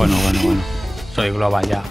Bueno, bueno, bueno. Soy global ya.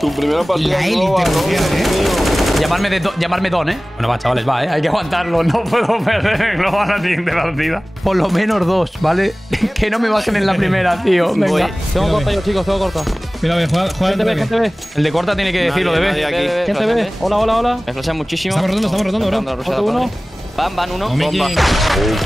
Tu primera partida La es élite global, ¿no? ¿eh? Llamarme, de do- llamarme Don, ¿eh? Bueno, va, chavales, va, ¿eh? Hay que aguantarlo. No puedo perder el global a la siguiente partida. Por lo menos dos, ¿vale? que no me bajen en la primera, tío. Venga. Tengo corta yo, chicos, tengo corta. Mira, ve, juega, juega Gente de gente. B. El de corta tiene que decirlo de B. Ve, ve, Gente B. flasheame. Hola, hola, hola. Me flashean muchísimo. Estamos rotando, estamos rotando, bro. Otro uno. Van, van uno. Bomba.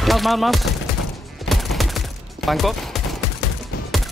Más, más, más. Banco.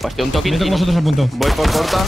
Pues tío, un toque. Meto con vosotros al punto. Voy por corta.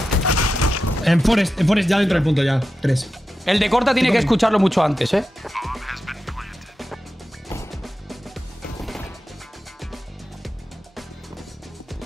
En Forest, en Forest ya dentro del punto, ya. Tres. El de corta tiene que escucharlo mucho antes, ¿eh?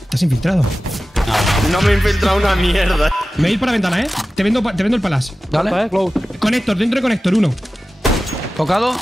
Estás infiltrado. No me he infiltrado una mierda. Me voy a ir por la ventana, ¿eh? Te vendo, te vendo el palace. Dale. Eh, close. Conector, dentro de conector, uno. Tocado.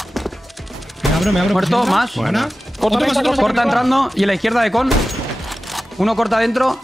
Me abro, me abro. Muerto, más. Buena. Corta, Otro más, corta, otro más, Corta otro más. entrando. Y en la izquierda de con. Uno corta dentro.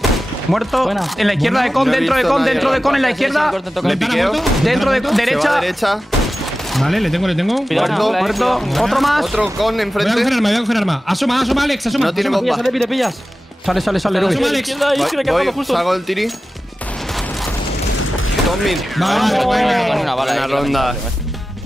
Muerto. Buena. En la izquierda Buena. de con, No dentro de con, dentro de con, en la izquierda. Le piqueo. muerto, Dentro de derecha. derecha. Vale, le tengo, le tengo. Voy Muerto. Muerto. Otro más. Otro con a coger enfrente. arma, voy a coger arma. Asoma, asoma, Alex, asoma. No tiene asoma. bomba. Pillas, le pillas. Sale, sale, sale. Asoma, Alex. Voy, voy, salgo del tiri. Tommy. Vale, Con vale. una bala. Ronda.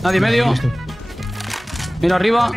Nadie medio. Miro arriba.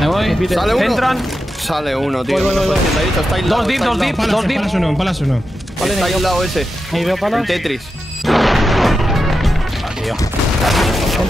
Me voy. Sale uno. Entran. Sale uno, tío. Voy, voy, menos voy, voy. 80. Está aislado. Dos dip, está dos. Palas, Dos dip. palas uno, palas uno. Está aislado ese. Ahí veo El palas. Tetris.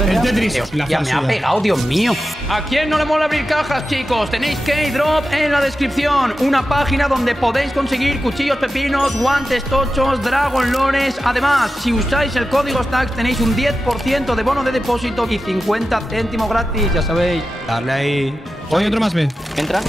El Tetris. Ya me ha pegado, Dios mío. ¿A quién no le mola abrir cajas, chicos? Tenéis K-Drop en la descripción. Una página donde podéis conseguir cuchillos pepinos, guantes tochos, dragon lores. Además, si usáis el código STACKS tenéis un 10% de bono de depósito y 50 céntimos gratis. Ya sabéis. Darle ahí. Hay otro más B. Entra.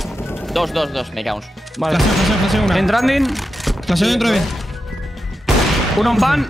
Dos, dos, dos. Me cago. Vale. Flaseo, flaseo, flaseo una. En Branding, Flaseo dentro de uno en pan.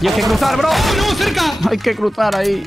Y hay que cruzar, bro. ¡Oh, no! ¡Cerca! Hay que cruzar ahí.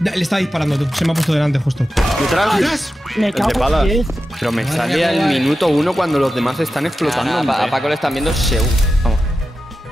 Da- Le está disparando tú. Se me ha puesto delante justo. Detrás. Me de cago en palas. 10. Pero me sale al minuto uno cuando los demás están explotando. a. Paco le están viendo seguro. Vamos.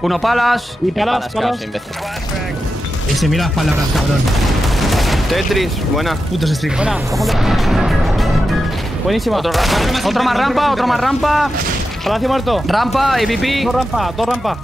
Uno palas. Y palas, Palas, palas. imbécil. Ese mira las palabras, cabrón. Tetris. Buena. Putos streamers. Buena. Buenísima. Otro rampa. Otro más rampa, otro más rampa. Palacio muerto. Rampa, EVP. Dos rampa, dos rampa.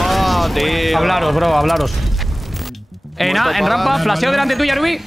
Ah, tío. Hablaros, bro, hablaros. A, en rampa, vale, vale. delante tuya, Ruby.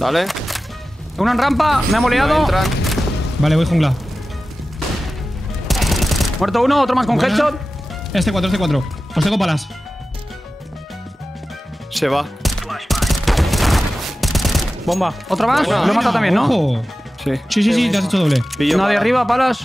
Dale. Uno en rampa, me ha moleado. Vale, voy jungla. Muerto uno, otro más con Buena. headshot. Este 4, este 4. Os tengo palas. Se va. Bomba. Otro más, Buena. lo he matado también, ¿no? Ojo. Sí. Sí, sí, sí, te has hecho doble. Pillo Uno de arriba, palas.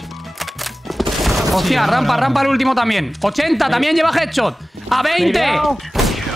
Hostia, rampa, rampa el último también. 80, también lleva headshot. A 20. Cuidado.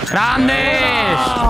¡Grandes!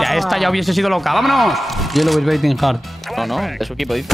Ya esta ya hubiese sido loca. ¡Vámonos! Yellow is waiting hard. No, no. De su equipo, dice.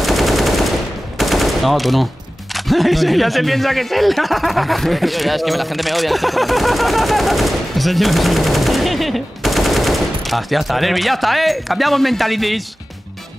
No, tú no. ya se piensa que es él. Ya es que la gente me odia. Ese es el- Hostia, está, Nervi, ya está, ¿eh? Cambiamos mentalities.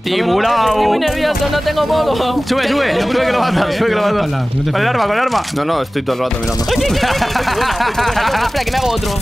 Estoy Tibulao. muy nervioso, no tengo modo. Sube, sube, sube que lo mata, sube que lo mata. No te Con el arma, con el arma. No, no, estoy todo el rato mirando. Espera, que me hago otro.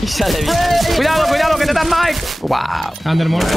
Y sale bien. Cuidado, cuidado, que te dan Mike. Wow. Under muerto.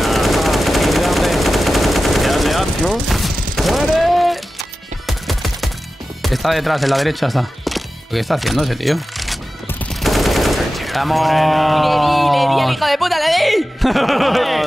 Está detrás, en la derecha está. ¿Qué está haciendo ese tío? ¡Vamos! Le di al hijo de puta, le di.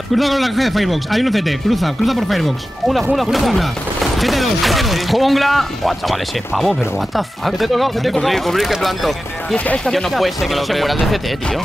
Cruza con la caja de Firebox. Hay uno CT. Cruza, cruza por Firebox. Jungla, jungla, Una jungla. jungla. CT2, CT2. ¡Jungla! Buah, chaval, ese pavo, pero what the fuck. Que te he tocado, he Cubrir, cubrir que planto. Y esta, esta, Tío, no puede ser que No no lo se muera el DCT, tío.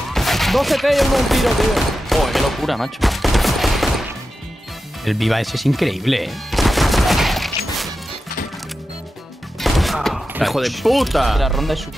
Dos CT y uno un tiro, tío. Joder, qué locura, macho. El Viva ese es increíble, eh. Hijo de puta. La ronda es su.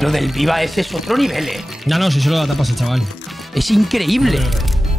Lo del Viva ese es otro nivel, eh. Ya no, si solo da tapas el chaval. Es increíble.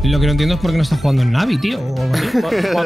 Lo que no entiendo es por qué no está jugando en Navi, tío. o algo así.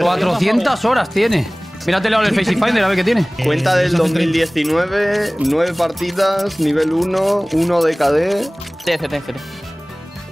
400 horas tiene. Míratelo en el Facey Finder a ver qué tiene. Cuenta Eh, del nos hace 2019, 9 partidas, nivel 1, 1 de KD. TCT, CT.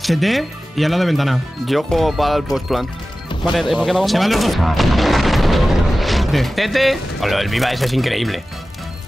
CT y al lado de ventana. Yo juego para el postplan. Vale, ¿por qué la bomba? Se van los dos. CT. Lo del Viva ese es increíble.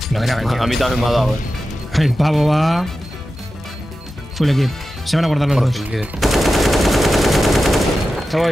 No, mira, mira. A mí también me ha dado, eh. El pavo va. Full equip. Se van a guardar los dos.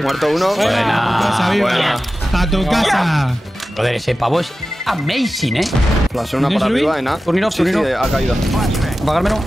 Muerto uno. A tu casa, viva. Buena. A tu casa. Joder, ese pavo es amazing, ¿eh? Flash una ¿Tienes para arriba, en A. Sí, sí, ha caído. Apagármelo.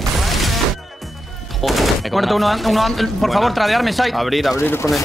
Joder, Muerto uno, uno, por favor, tradearme, side. Abrir, abrir con él.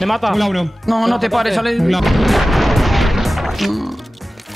Me mata. Uno. No, no te pares, sale. Jungla.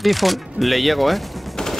Default. Le llego, eh.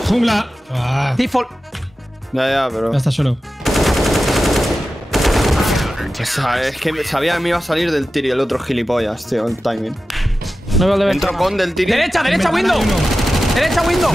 Jungla. Ah, Default. Ya, ya, pero. ya está solo. Es que sabía que me iba a salir del tiri el otro gilipollas, tío, el timing. No veo el de Entro con del tiri. Derecha, derecha, window. Derecha, window.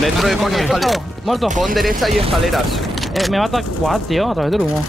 Dentro de con escaleras. Muerto. Con derecha y escaleras. Eh, me mata What, tío, a través del humo.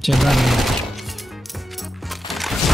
Che, claro.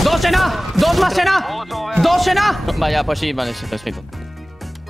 Dos en A. Dos más en A. Dos en A. Vaya, pues sí, vale, sí, perfecto.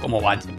¿Cómo va ese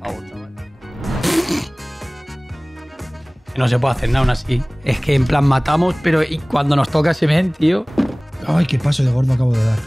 No se puede hacer nada aún así. Es que en plan matamos, pero y cuando nos toca Semen, tío. Ay, qué paso de gordo acabo de dar.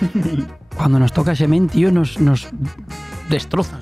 Cuando nos toca Semen, tío, nos, nos destroza.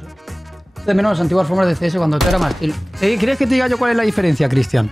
De menos las antiguas formas de CS cuando tú era más chill. Eh, ¿Quieres que te diga yo cuál es la diferencia, Cristian?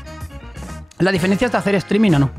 La diferencia es de hacer streaming o no.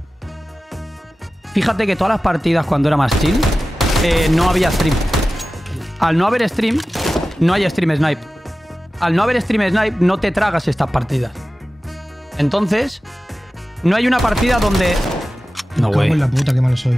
Fíjate que todas las partidas cuando era más chill, eh, no había stream. Al no haber stream, no hay stream snipe. Al no haber stream snipe, no te tragas estas partidas. Entonces, no hay una partida donde. No, en la puta, qué malo soy.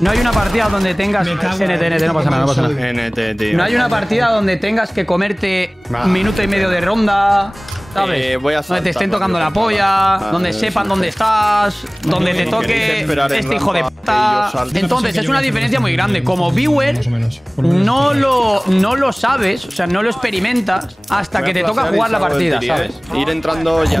No hay una partida donde tengas. Me cago NT, NT, no pasa nada, no pasa nada. NT, tío. No hay una partida donde tengas que comerte un minuto y medio de ronda, ¿sabes? Eh, voy a donde te estén tocando la polla, ah, donde eh, sepan sí, dónde estás, donde te ¿Queréis toque este hijo de puta. salto? Entonces, es una diferencia muy grande. Como viewer, Más o menos. Por lo menos no lo, no lo sabes, o sea, no lo experimentas hasta que te toca jugar la partida, ¿sabes? eh. Ir entrando ya.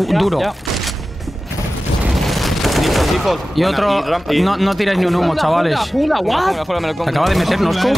Duro. Y otro, no, no tires ni un humo, chavales. Acaba de meter Nosco, eh.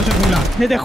Mete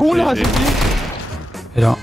pero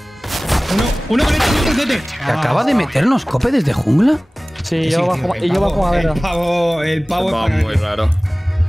Uno, uno con este, otro con este. ¿te acaba de meternos cope desde jungla? Sí, Sí, yo bajo, el y yo pavo- bajo madera. El pavo, el pavo, Va es para- muy raro.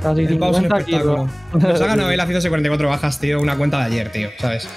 Casi el pavo es un 50 espectáculo. kilos. Nos ha ganado él haciendo 44 bajas, tío, una cuenta de ayer, tío, ¿sabes?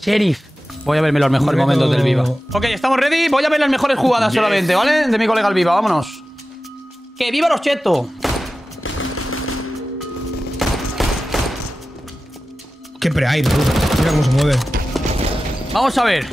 Sheriff. Voy a verme los mejores reto- momentos del Viva. Ok, estamos ready. Voy a ver las mejores jugadas solamente, ¿vale? De mi colega el Viva, vámonos. ¡Que viva los chetos! Qué pre-aire, tú. Mira cómo se mueve. Vamos a ver.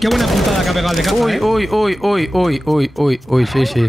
Qué buena puntada que ha pegado el de caza, Uy, eh. uy, uy, uy, uy, uy, uy, uy, sí, sí.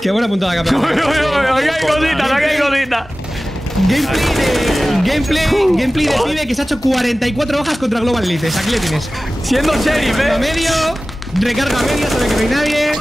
Qué buena puntada que ha pegado. aquí hay cositas, aquí hay cositas. gameplay de. Gameplay, gameplay de pibe que se ha hecho 44 bajas contra Global Elite. Aquí le tienes. Siendo sheriff, ¿eh? medio, recarga medio, sabe que no hay nadie.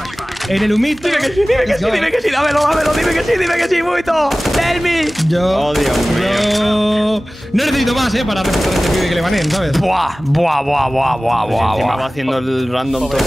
En el humito. Dime que sí, dime que sí, Yo- dime que sí, dámelo, dámelo, dime que sí, dime que sí, muito. Tell me. Yo. Oh, Dios mío. yo- No necesito más, eh, para refutar a este pibe que le banen, ¿sabes? Buah, buah, buah, buah, buah, buah, Encima va buah. haciendo el random todo. Ahí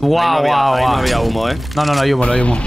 no Guau, había- guau, ahí no había humo, eh. No, no, no hay humo, no hay humo.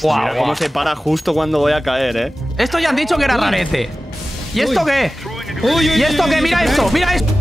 Guau, Mira cómo se para justo cuando voy a caer, eh. Esto ya han dicho que era rarete. ¿Y esto Uy. qué? Uy, uy, ¿Y esto uy, qué? uy, Mira uy, esto, mira esto.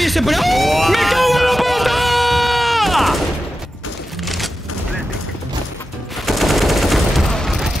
Ese pero. ¡Me cago en la puta!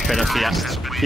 Pero sí, ya.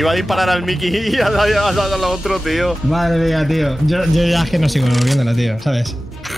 Iba a disparar al Mickey y al, al, al otro, tío. Madre mía, tío. Yo, yo ya es que no sigo viéndola, tío, ¿sabes?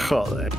Joder.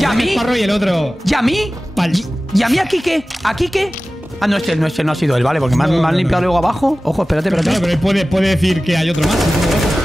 ¿Y a mí? Y el otro. ¿Y a mí? Pal- ¿Y a mí aquí qué? ¿Aquí qué? Ah, no, este no, este no ha sido él, ¿vale? Porque me han, No, me han no, limpiado no. luego abajo. Ojo, espérate, Pero claro, espérate. pero él puede, puede decir que hay otro más.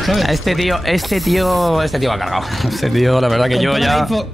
¿Sabes? Este tío, este tío, este tío ha cargado. Este tío, la verdad que Con yo ya. info-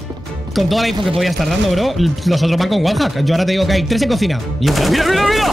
con toda la info que podía estar dando, bro, los otros van con wallhack. Yo ahora te digo que hay tres en cocina. Y. ¡Mira, mira, mira!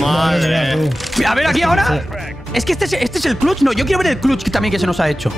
Madre mía, Madre. Mira, A ver, aquí ahora. Es que este es, este es el clutch. No, yo quiero ver el clutch que también que se nos ha hecho.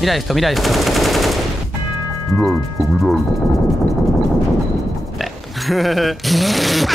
Mira esto, mira esto.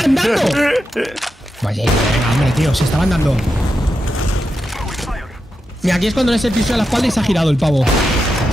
¡Andando! Vaya, venga, hombre, tío, se estaban dando. Mira, aquí es cuando le he piso a la espalda y se ha girado el pavo.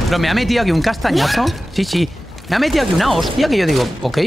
Pero me ha metido aquí un castañazo. Sí, sí. Me ha metido aquí una hostia que yo digo, ok.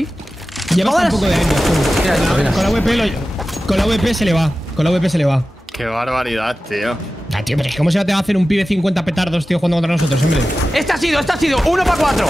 Lleva Todas un poco de años. tú. Mira la- mira. Con la VP lo- con la VP se le va. Con la VP se le va. Qué barbaridad, tío. Ah, tío, pero es que ¿cómo se va a hacer un pibe 50 petardos, tío, jugando contra nosotros, hombre? Este ha sido, este ha sido. Uno para cuatro.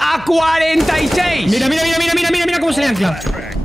A 46. Mira, mira, mira, mira, mira, mira, mira cómo se le ancla.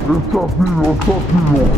No limpia ni el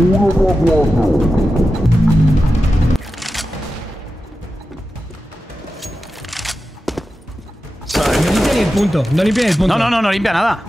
punto, no limpia ni el punto. No, no, no, no limpia nada.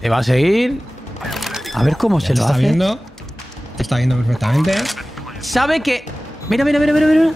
Te va a seguir. A ver cómo se lo está hace. viendo. Está viendo perfectamente. Sabe que. Mira, mira, mira, mira, mira.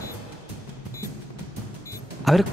A ver.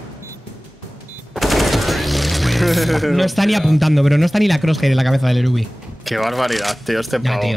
No está ni apuntando, pero no está ni la crosshair en la cabeza del Erubi. Qué barbaridad, tío, este Ya, pavo. y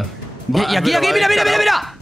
aquí, aquí, mira, mira, mira, mira.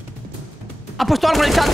Ha puesto algo en el chat.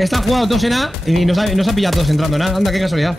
Esta ha jugado dos en A y nos ha, nos ha pillado todos entrando en A. Anda, qué casualidad.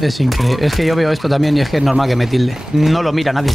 Es increíble. Es que yo veo esto también y es que es normal que me tilde. No lo mira nadie.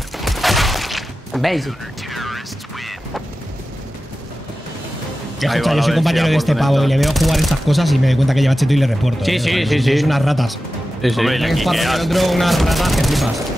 ¿Veis? Va yo soy compañero de este pavo y le veo jugar estas cosas y me doy cuenta que lleva cheto y le reporto. Sí, eh. sí, sí, sí. unas ratas. Sí, sí. Hombre, el otro unas ratas que flipas.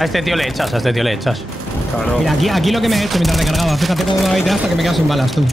A este tío le echas, a este tío le echas. Claro. Mira, aquí, aquí lo que me he hecho mientras recargaba. Fíjate cómo me va a ir hasta que me quedo sin balas, tú.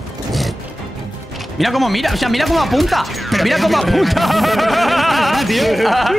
Mira cómo mira, o sea, mira cómo apunta. mira cómo apunta.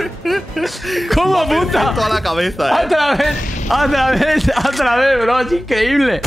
¿Cómo apunta? Toda la cabeza, eh. Otra vez, otra vez, otra vez, bro. Es increíble.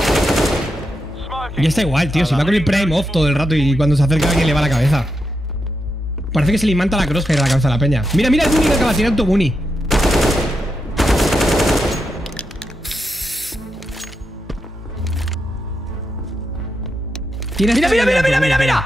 Y está igual, tío. Si va con el prime off todo el rato y cuando se acerca alguien le va a la cabeza. Parece que se le imanta la crosshair a la cabeza a la peña. Mira, mira el Bunny que acaba de tirar tu Bunny. Mira, mira, mira, mira, mira, mira.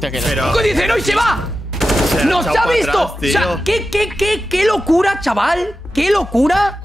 Pero- dice, no, y se va. Se ha Nos visto. atrás, o sea, tío. qué, qué, qué, qué locura, chaval. Qué locura.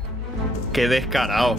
Qué descarado.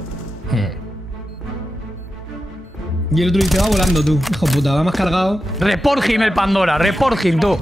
Y el otro dice, va volando tú. Hijo puta, va más cargado. Report him el Pandora, report him tú.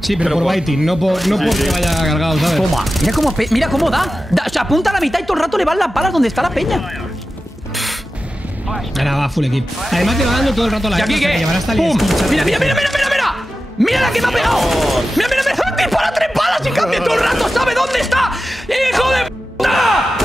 Sí, pero, por biting, no, por, no porque vaya cargado, ¿sabes? Toma, mira cómo, mira cómo da. Da- O sea, apunta a la mitad y todo el rato le van las balas donde está la peña. Ahora va full equip. Además te va dando todo el rato la ¿Y aquí qué? ¡Pum! Mira, mira, mira, mira, mira, mira. Mira la que me ha pegado. Mira, mira, mira. Dispara tres balas y cambia todo el rato. ¿Sabe dónde está? ¡Hijo de puta!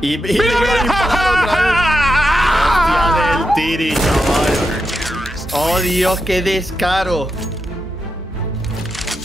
Y, y ¡Mira, mira! del tiri, chaval. Oh, Dios, qué descaro.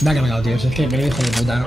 Me ha cargado, tío. Si es que me hijo de puta.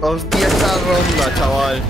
Hostia, esta ronda, chaval.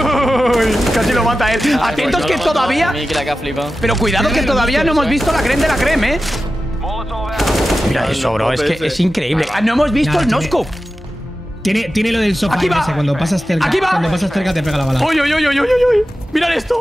Uy, Casi lo mata él. Atentos que todavía. Mi que flipado. Pero cuidado que todavía no hemos visto la creme de la creme, ¿eh? Mira eso, bro. Es que es increíble. Ah, No hemos visto el tiene- nosco. Tiene, tiene lo del sofá Aquí va. ese. Cuando pasas cerca, Aquí va. cuando pasas cerca te pega la bala. Uy, uy, uy, uy, uy, uy. Mirad esto.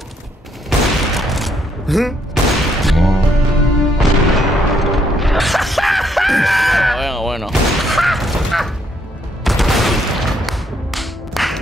Bueno, bueno.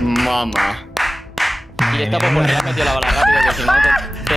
Mamá. Y esta por porque le ha metido la bala rápido, que si no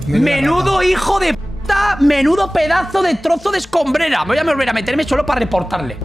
te- te- Menudo hijo de puta. Menudo pedazo de trozo de escombrera. Voy a volver a meterme solo para reportarle.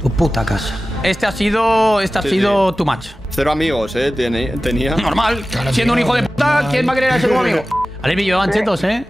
Tu puta casa. Este ha sido. Este ha Sí, sido too much. Cero amigos, eh. Tiene- tenía. Normal. Claro, Siendo un hijo de puta, normal. ¿quién va a querer a ese como amigo? Alevio llevaban chetos, ¿eh?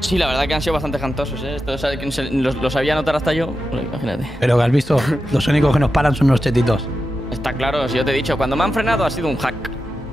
Sí, la verdad que han sido bastante cantosos, ¿eh? Esto, o sea, que se- los, los sabía notar hasta yo. Imagínate. Pero que has visto, los únicos que nos paran son los chetitos. Está claro, si yo te he dicho, cuando me han frenado ha sido un hack.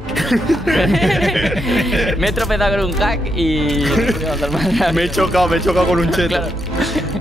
me he tropezado con un hack y. Me he chocado, me he chocado con un cheto. Claro.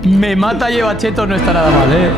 Me mata lleva chetos, no está nada mal, ¿eh?